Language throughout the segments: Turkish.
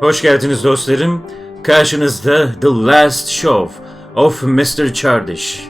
Hoş geldiniz dostlarım. Karşınızda The Last Show of Mr. Chardish.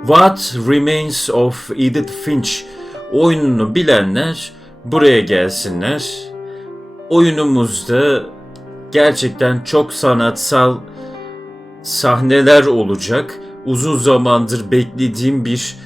What Remains of Edith Finch oyununu bilenler buraya gelsinler. Oyunumuzda gerçekten çok sanatsal sahneler olacak. Uzun zamandır beklediğim bir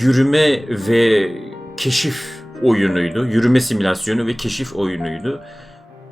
yürüme ve keşif oyunuydu. Yürüme simülasyonu ve keşif oyunuydu.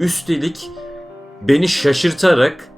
Üstelik beni şaşırtarak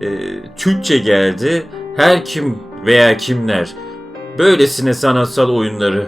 e, Türkçe geldi. Her kim veya kimler böylesine sanatsal oyunları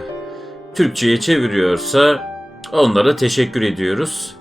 Türkçe'ye çeviriyorsa onlara teşekkür ediyoruz.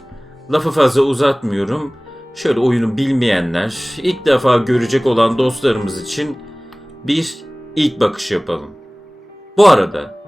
Lafı fazla uzatmıyorum. Şöyle oyunu bilmeyenler, ilk defa görecek olan dostlarımız için bir ilk bakış yapalım. Bu arada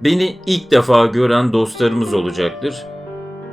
beni ilk defa gören dostlarımız olacaktır.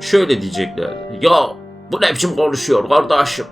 Şöyle diyecekler. Ya bu ne biçim konuşuyor kardeşim?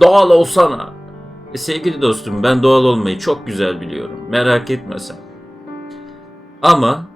Doğal olsana. E, sevgili dostum ben doğal olmayı çok güzel biliyorum. Merak etme sen. Ama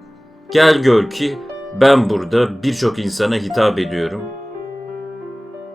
gel gör ki ben burada birçok insana hitap ediyorum.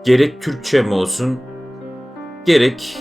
Gerek Türkçem olsun, gerek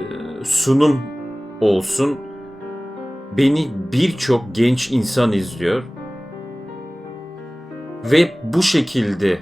e, sunum olsun beni birçok genç insan izliyor ve bu şekilde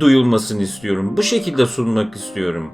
duyulmasını istiyorum. Bu şekilde sunmak istiyorum.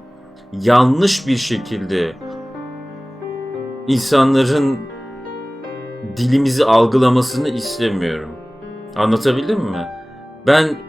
Yanlış bir şekilde insanların dilimizi algılamasını istemiyorum. Anlatabildim mi? Ben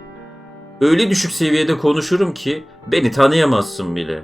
öyle düşük seviyede konuşurum ki beni tanıyamazsın bile.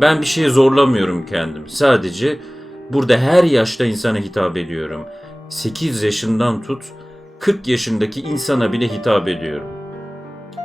Ben bir şeye zorlamıyorum kendim. Sadece burada her yaşta insana hitap ediyorum. 8 yaşından tut 40 yaşındaki insana bile hitap ediyorum.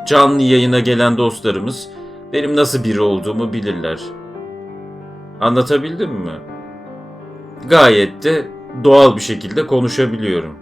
Canlı yayına gelen dostlarımız benim nasıl biri olduğumu bilirler. Anlatabildim mi? Gayet de doğal bir şekilde konuşabiliyorum.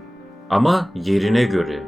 Ama yerine göre.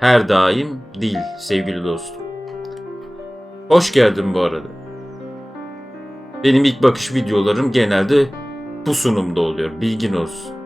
Her daim değil sevgili dostum. Hoş geldin bu arada. Benim ilk bakış videolarım genelde bu sunumda oluyor. Bilgin olsun.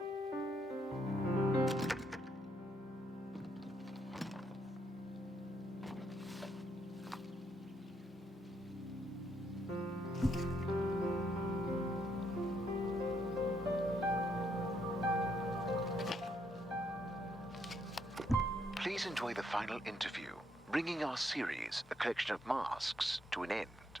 Please enjoy the final interview, bringing our series, A Collection of Masks, to an end.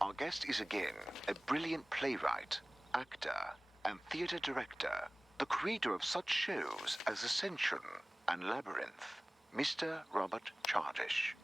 Our guest is again a brilliant playwright, actor, and theatre director, the creator of such shows as Ascension and Labyrinth, Mr. Robert Chardish.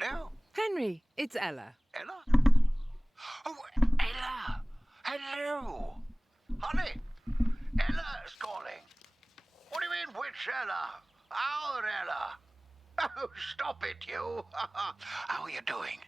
Hello? Henry, it's Ella. Ella? Oh, Ella! Hello! Honey, Ella's calling. What do you mean, which Ella? Our Ella? Oh, stop it, you! how are you doing?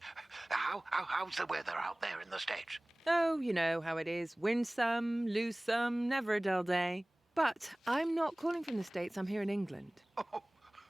How, how, how's the weather out there in the States? Oh, you know how it is. Win some, lose some, never a dull day. But I'm not calling from the States, I'm here in England. Oh,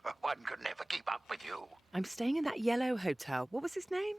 one could never with you. I'm staying in that yellow hotel. What was his name?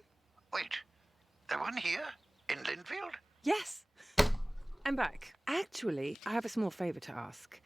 Wait, the one here? In Linfield? Yes. I'm back. Actually, I have a small favour to ask.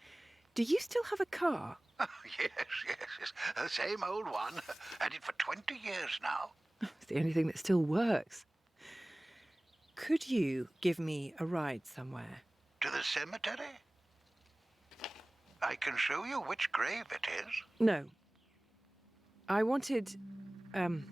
Do you still have a car? Oh, yes, yes, yes. The same old one. Had it for 20 years now. It's the only thing that still works. Could you give me a ride somewhere? To the cemetery? I can show you which grave it is. No. I wanted. Um.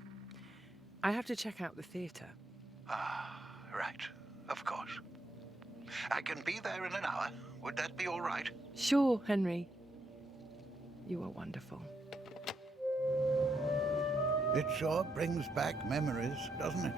I have to check out the theatre. Ah, right. Of course. I can be there in an hour. Would that be all right? Sure, Henry. You are wonderful. It sure brings back memories, doesn't it?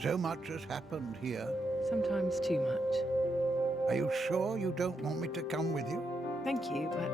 So much has happened here. Sometimes too much. Are you sure you don't want me to come with you? Thank you, but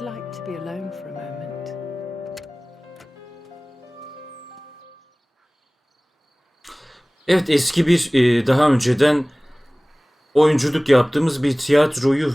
I'd like to be alone for a moment. Evet eski bir e, daha önceden oyunculuk yaptığımız bir tiyatroyu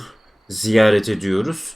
ziyaret ediyoruz.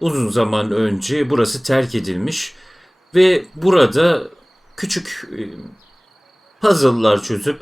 Uzun zaman önce burası terk edilmiş ve burada küçük e, puzzle'lar çözüp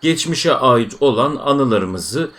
geçmişe ait olan anılarımızı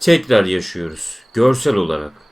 tekrar yaşıyoruz görsel olarak.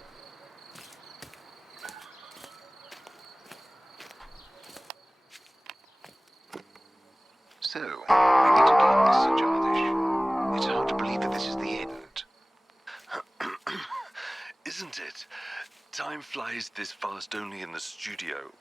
Flies this fast only in the studio,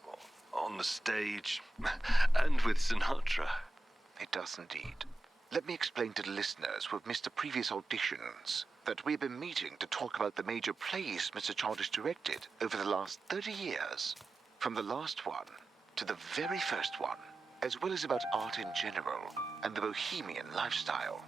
on the stage, and with Sinatra. It does indeed. Let me explain to the listeners who have missed the previous auditions that we've been meeting to talk about the major plays Mr. Chardish directed over the last 30 years. From the last one to the very first one, as well as about art in general and the bohemian lifestyle.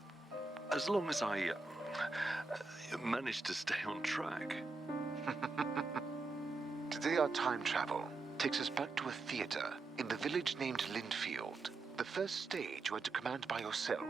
As long as I uh, manage to stay on track. Our time travel takes us back to a theatre in the village named Lindfield, the first stage you had to command by yourself.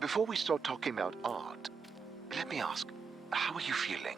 Before we start talking about art, let me ask, how are you feeling?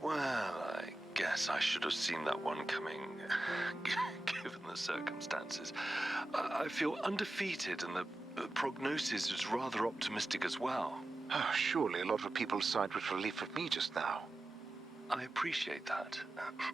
Well, I guess I should have seen that one coming, given the circumstances. I I feel undefeated, and the uh, prognosis is rather optimistic as well. Oh, surely a lot of people sighed with relief of me just now. I appreciate that.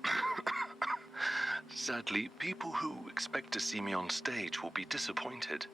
Sadly, people who expect to see me on stage will be disappointed.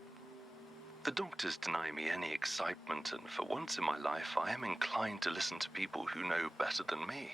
The doctors deny me any excitement, and for once in my life, I am inclined to listen to people who know better than me.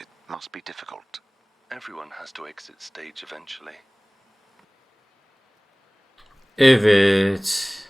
It must be difficult. Everyone has to exit stage eventually. Evet.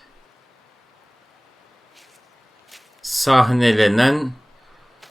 Sahnelenen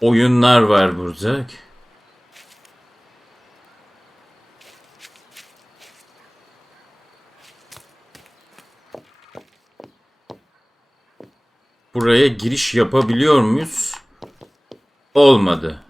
oyunlar var burada. Buraya giriş yapabiliyor muyuz? Olmadı.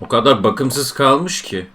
O kadar bakımsız kalmış ki.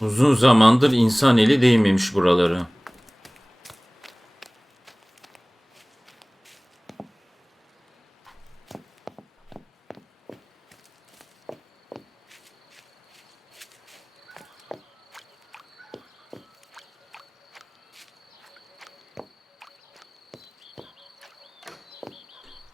Uzun zamandır insan eli değmemiş buralara.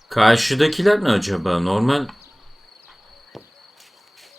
Karşıdakiler ne acaba? Normal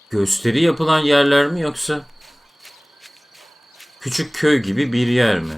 gösteri yapılan yerler mi yoksa küçük köy gibi bir yer mi?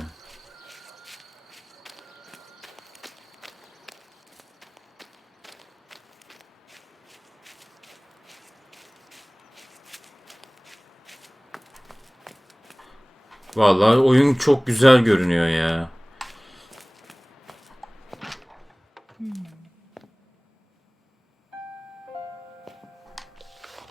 Vallahi oyun çok güzel görünüyor ya.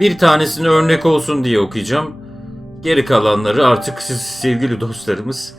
Bir tanesini örnek olsun diye okuyacağım. Geri kalanları artık siz sevgili dostlarımız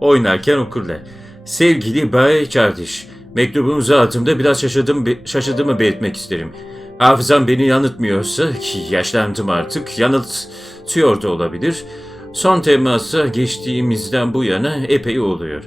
oynarken okurlar. Sevgili Bay Kardeş, mektubunuza altımda biraz şaşırdım, şaşırdığımı belirtmek isterim. Hafızam beni yanıltmıyorsa ki yaşlandım artık, yanıltıyor da olabilir. Son temasa geçtiğimizden bu yana epey oluyor.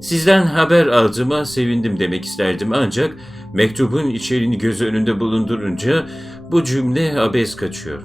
Sizden haber aldığıma sevindim demek isterdim ancak mektubun içeriğini göz önünde bulundurunca bu cümle abes kaçıyor.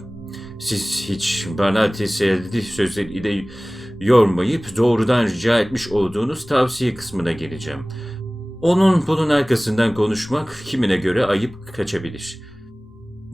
Siz hiç bana teselli sözleriyle yormayıp doğrudan rica etmiş olduğunuz tavsiye kısmına geleceğim. Onun bunun arkasından konuşmak kimine göre ayıp kaçabilir.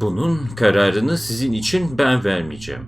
Bunun kararını sizin için ben vermeyeceğim.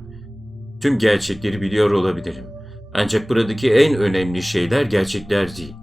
Tüm gerçekleri biliyor olabilirim. Ancak buradaki en önemli şeyler gerçekler değil.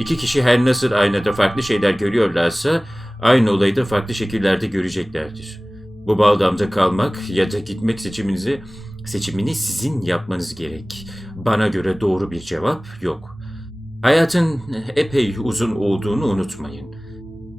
İki kişi her nasıl aynada farklı şeyler görüyorlarsa aynı olayı da farklı şekillerde göreceklerdir. Bu bağlamda kalmak ya da gitmek seçiminizi seçimini sizin yapmanız gerek. Bana göre doğru bir cevap yok. Hayatın epey uzun olduğunu unutmayın.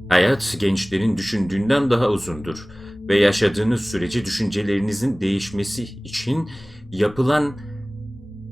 Hayat gençlerin düşündüğünden daha uzundur ve yaşadığınız sürece düşüncelerinizin değişmesi için yapılan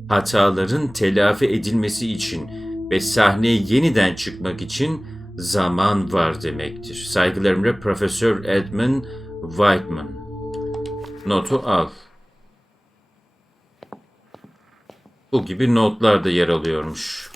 hataların telafi edilmesi için ve sahneye yeniden çıkmak için zaman var demektir. Saygılarımla Profesör Edmund Whiteman. Notu al. Bu gibi notlar da yer alıyormuş.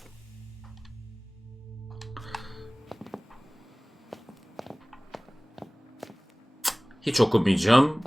Hiç okumayacağım.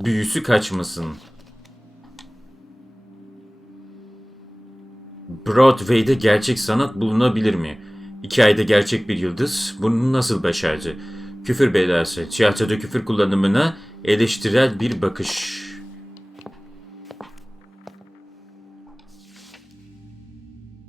Büyüsü kaçmasın. Broadway'de gerçek sanat bulunabilir mi? Hikayede gerçek bir yıldız bunu nasıl başardı? Küfür belası, tiyatroda küfür kullanımına eleştirel bir bakış.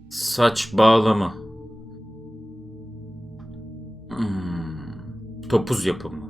Saç bağlama. Hmm, Topuz yapımı.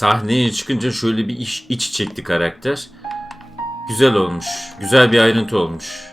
Sahneye çıkınca şöyle bir iç, iç çekti karakter. Güzel olmuş. Güzel bir ayrıntı olmuş.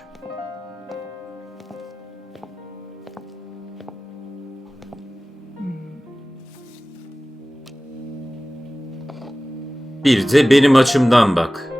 Bir de benim açımdan bak.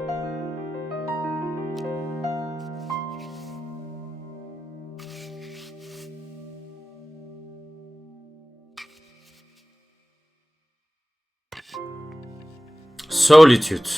Solitude.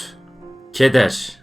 Keder.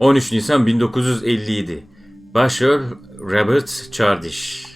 13 Nisan 1957. Başrol Robert Chardish.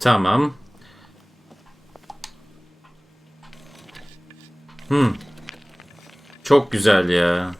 Tamam. Hmm. Çok güzel ya.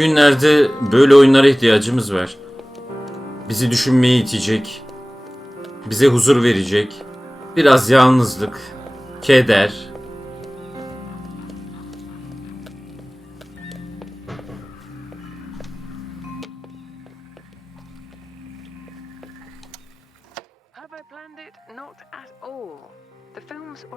Bugünlerde böyle oyunlara ihtiyacımız var. Bizi düşünmeye itecek, bize huzur verecek, biraz yalnızlık, keder.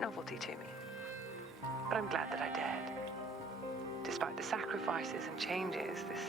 Novelty to me. But I'm glad that I dared. Despite the sacrifices and changes this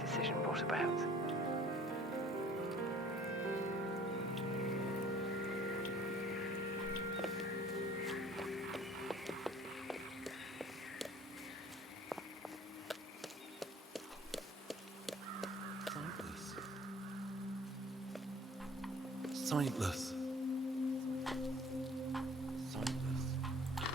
decision brought about.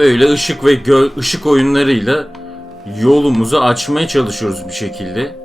Böyle ışık ve gö ışık oyunlarıyla yolumuzu açmaya çalışıyoruz bir şekilde.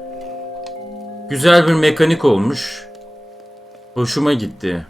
Güzel bir mekanik olmuş. Hoşuma gitti.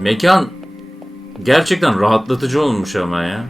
Mekan gerçekten rahatlatıcı olmuş ama ya.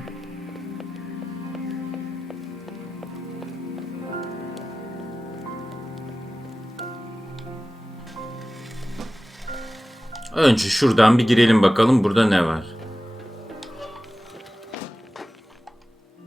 Önce şuradan bir girelim bakalım burada ne var.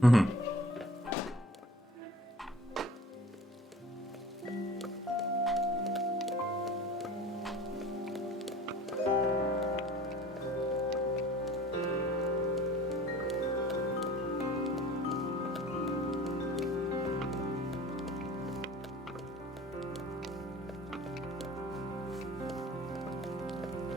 Hı hı.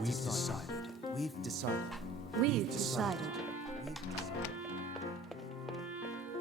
We've decided. We've decided. We've decided.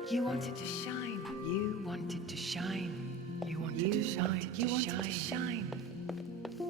You wanted to shine. You wanted to shine. You wanted to shine. You wanted to shine.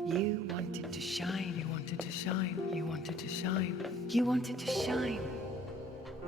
You wanted to shine. You wanted to shine. You wanted to shine. You wanted to shine.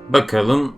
Bakalım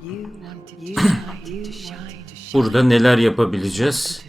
burada neler yapabileceğiz.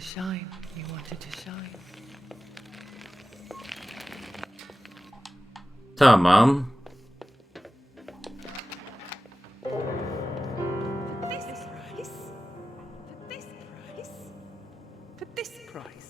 Price.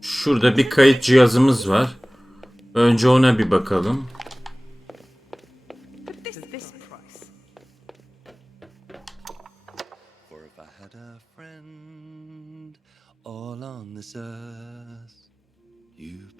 Şurada bir kayıt cihazımız var. Önce ona bir bakalım.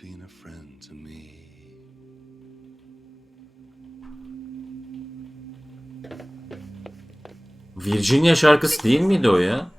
Been a friend to me. Virginia şarkısı değil miydi o ya?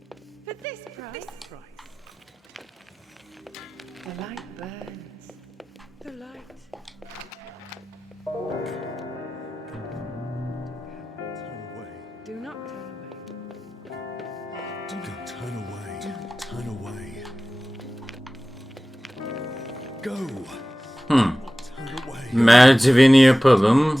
Merdiveni yapalım.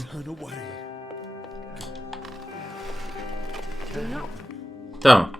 Tamam.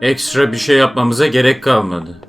Ekstra bir şey yapmamıza gerek kalmadı.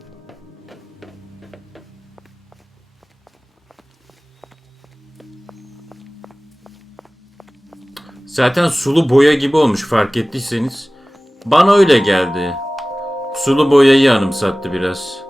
Zaten sulu boya gibi olmuş fark ettiyseniz. Bana öyle geldi. Sulu boyayı anımsattı biraz.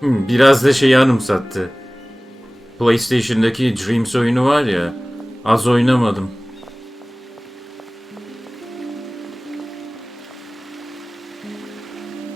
Hmm, biraz da şeyi anımsattı. PlayStation'daki Dreams oyunu var ya. Az oynamadım.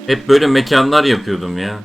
Hep böyle mekanlar yapıyordum ya.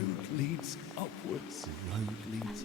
Road leads upwards. The road leads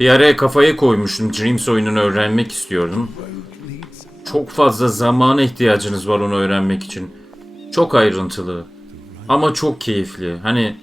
Bir araya kafaya koymuştum. Dreams oyununu öğrenmek istiyordum. Çok fazla zamana ihtiyacınız var onu öğrenmek için. Çok ayrıntılı. Ama çok keyifli. Hani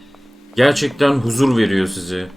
gerçekten huzur veriyor size.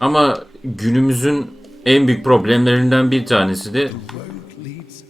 Ama günümüzün en büyük problemlerinden bir tanesi de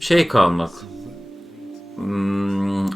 şey kalmak.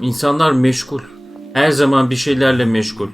İnsanlar meşgul. Her zaman bir şeylerle meşgul.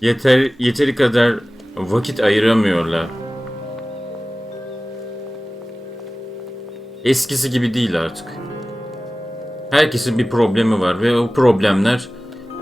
Yeter yeteri kadar vakit ayıramıyorlar. Eskisi gibi değil artık. Herkesin bir problemi var ve o problemler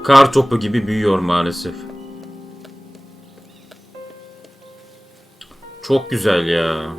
kar topu gibi büyüyor maalesef. Çok güzel ya.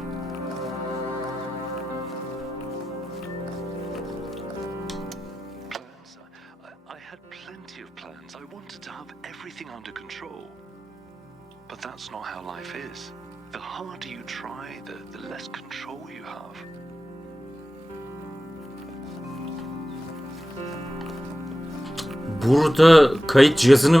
Kayıt cihazını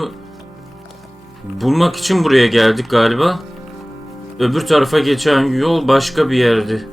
bulmak için buraya geldik galiba. Öbür tarafa geçen yol başka bir yerdi.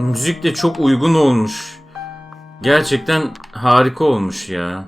Müzik de çok uygun olmuş. Gerçekten harika olmuş ya.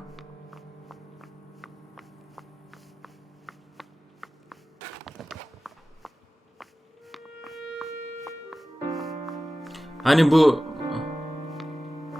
Hani bu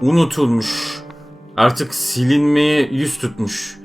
unutulmuş, artık silinmeye yüz tutmuş.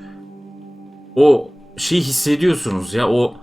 O şey hissediyorsunuz ya o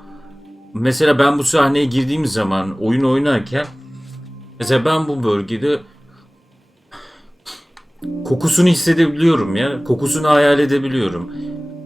mesela ben bu sahneye girdiğim zaman oyun oynarken mesela ben bu bölgede kokusunu hissedebiliyorum ya. Kokusunu hayal edebiliyorum.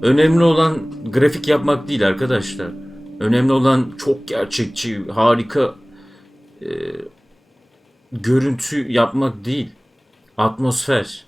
Önemli olan grafik yapmak değil arkadaşlar. Önemli olan çok gerçekçi, harika e, görüntü yapmak değil. Atmosfer.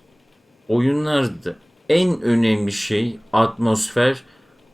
Oyunlarda en önemli şey atmosfer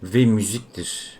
ve müziktir.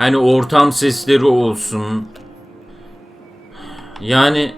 Hani ortam sesleri olsun. Yani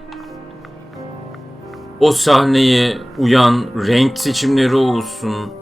o sahneye uyan renk seçimleri olsun.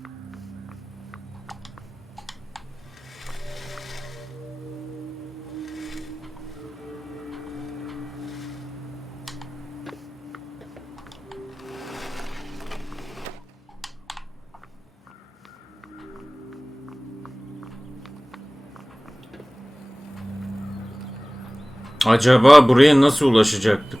Acaba buraya nasıl ulaşacaktık?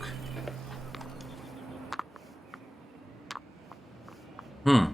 Hmm.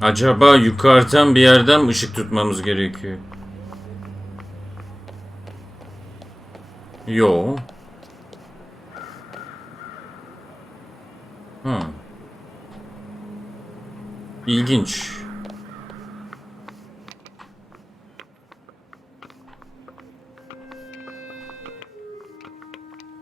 Acaba yukarıdan bir yerden mi ışık tutmamız gerekiyor? Yo. Hmm. İlginç.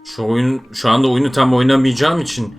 Şu oyun şu anda oyunu tam oynamayacağım için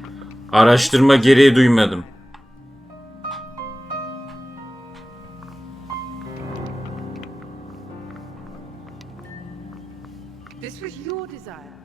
araştırma gereği duymadım. This was your desire.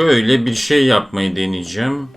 Şöyle bir şey yapmayı deneyeceğim.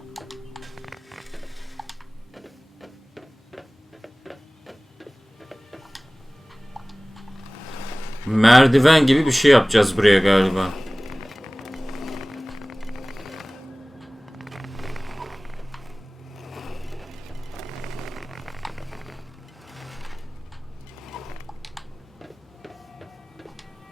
Merdiven gibi bir şey yapacağız buraya galiba.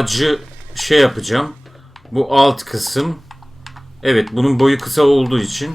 ağacı şey yapacağım. Bu alt kısım. Evet bunun boyu kısa olduğu için.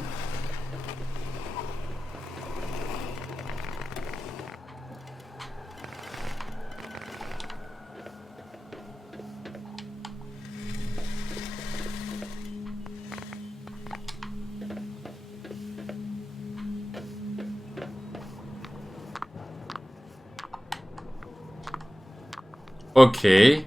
Okey.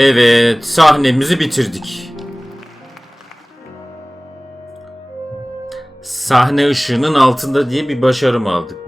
Evet, sahnemizi bitirdik. Sahne ışığının altında diye bir başarım aldık.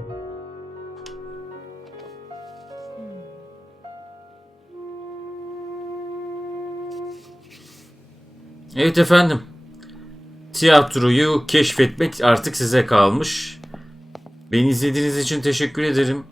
Evet efendim. Tiyatroyu keşfetmek artık size kalmış. Beni izlediğiniz için teşekkür ederim.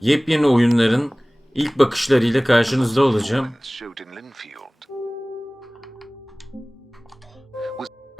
Yepyeni oyunların ilk bakışlarıyla karşınızda olacağım.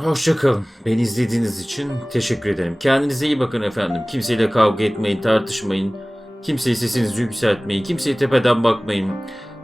Hoşçakalın. Beni izlediğiniz için teşekkür ederim. Kendinize iyi bakın efendim. Kimseyle kavga etmeyin, tartışmayın. Kimseye sesinizi yükseltmeyin. Kimseye tepeden bakmayın.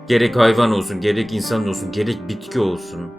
Gerek hayvan olsun, gerek insan olsun, gerek bitki olsun.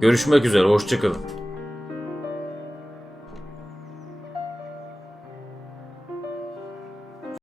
Görüşmek üzere. Hoşçakalın.